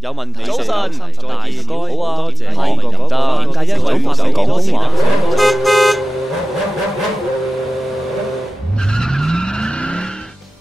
有问题早晨上嚟再大见好啊，多谢点解你唔得？点解一早发就讲空话？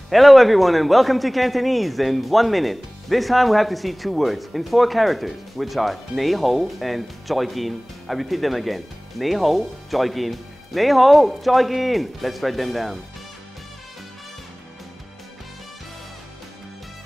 Hello everyone and welcome to Cantonese in one minute. This time we have to see two words in four characters, which are 你好 and 再见. I repeat them again. 你好,再见.你好,再见. Let's write them down.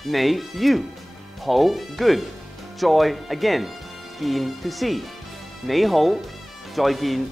你 you 好 good 再 again 见 to see 你好再见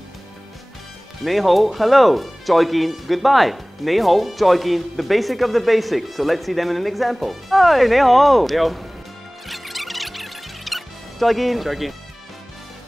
你好 hello 再见 goodbye 你好再见 the basic of the basic so let's see them in an example Hi 你好你好，再见再见。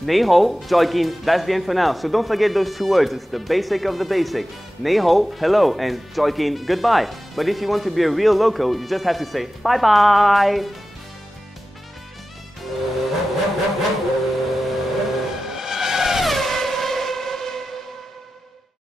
你好再见 that's the end for now so don't forget those two words it's the basic of the basic 你好 hello and 再见 goodbye but if you want to be a real local you just have to say bye bye